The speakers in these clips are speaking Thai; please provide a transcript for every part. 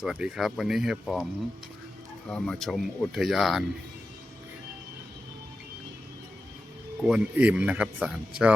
สวัสดีครับ วันนี้เฮียป๋องพามาชมอุทยาน กวนอิ่มนะครับศาลเจ้า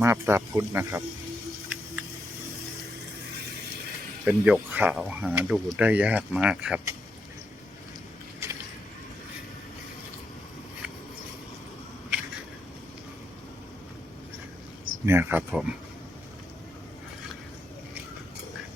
มาบตาพุทธนะครับ เป็นหยกขาวหาดูได้ยากมากครับ เนี่ยครับผม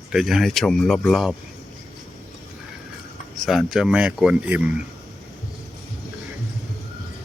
เดี๋ยวจะให้ชมรอบๆศาลเจ้าแม่กวนอิม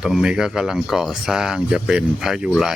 ตรงนี้ก็กำลังก่อสร้างจะเป็นพระยุไล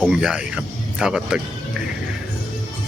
องค์ใหญ่ครับ เท่ากับตึก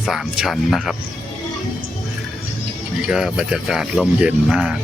สามชั้นนะครับ นี่ก็บรรยากาศร่มเย็นมาก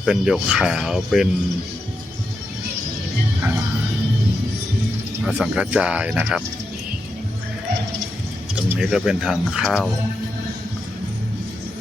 ก็เป็นหยกขาวเป็นอ่าพระสังฆจายนะครับ ตรงนี้ก็เป็นทางเข้า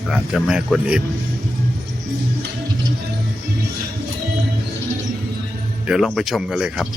ศาลเจ้าแม่กวนอิมเดี๋ยวลองไปชมกันเลยครับ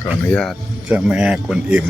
ขออนุญาตเจ้าแม่กวนอิม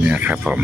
เนี่ยครับผม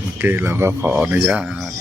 เมื่อกี้เราก็ขออนุญาต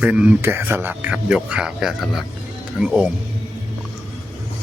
เป็นแกะสลักครับ ยกขาวแกะสลักทั้งองค์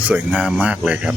สวยงามมากเลยครับ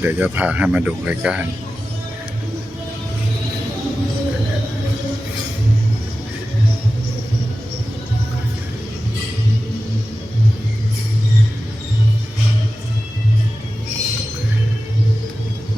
เดี๋ยวจะพาให้มาดูใกล้ๆ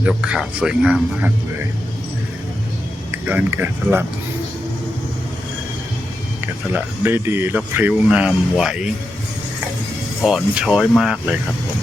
ยกขาสวยงามมากเลย การแกะสลักแกะสลักได้ดีแล้วพริ้วงามไหว อ่อนช้อยมากเลยครับผม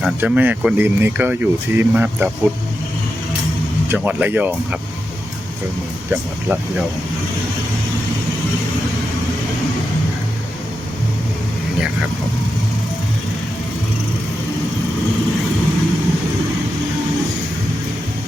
ศาลเจ้าแม่กวนอิมนี่ก็อยู่ที่มาบตาพุธจังหวัดระยองครับ เภอเมืองจังหวัดระยองเนี่ยครับผม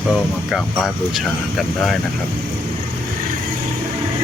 ก็มากราบไหว้บูชากันได้นะครับ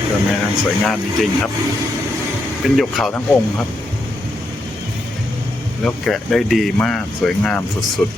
เจ้าแม่นางสวยงามจริงๆครับ เป็นหยกขาวทั้งองค์ครับ แล้วแกะได้ดีมากสวยงามสุด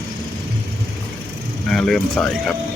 ๆน่าเริ่อมใสครับ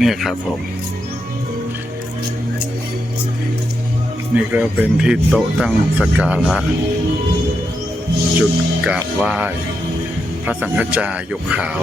นี่ครับผม นี่ก็เป็นที่โต๊ะตั้งสการะ จุดกราบไหว้ พระสังฆจายยกขาว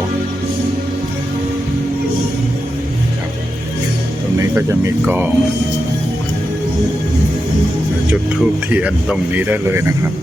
ครับตรงนี้ก็จะมีกอง จุดทูบเทียนตรงนี้ได้เลยนะครับ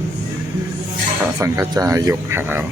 พระสังฆจายกขาว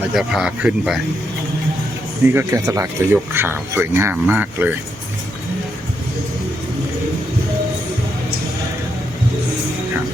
ดี๋ยวเราจะพาขึ้นไป นี่ก็แกะสลักจะยกขาวสวยงามมากเลย ครับ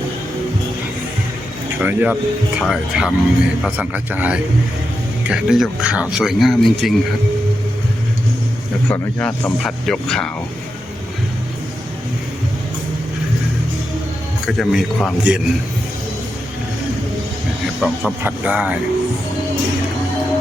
ขออนุญาตถ่ายทำนี่พระสังฆจาย แกะได้ยกขาวสวยงามจริง ๆ ครับเดี๋ยวขออนุญาตสัมผัสยกขาว ก็จะมีความเย็นให้สัมผัสได้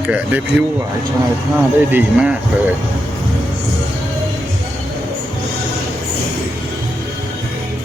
แกะได้ผิวไหวชายผ้าได้ดีมากเลย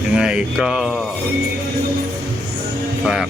ยังไงก็ฝาก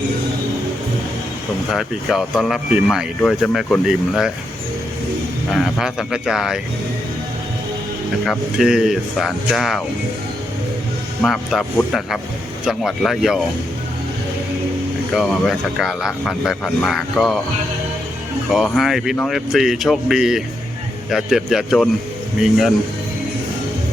ส่งท้ายปีเก่าต้อนรับปีใหม่ด้วยเจ้าแม่กวนอิมและอ่าพระสังฆจายนะครับ ที่ศาลเจ้า มาบตาพุทธนะครับ จังหวัดระยอง ก็มาแวะสักการะผ่านไปผ่านมาก็ ขอให้พี่น้องเอฟซีโชคดี อย่าเจ็บอย่าจนมีเงิน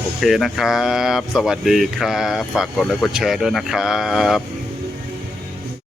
โอเคนะครับ สวัสดีครับ ฝากกดไลค์กดแชร์ด้วยนะครับ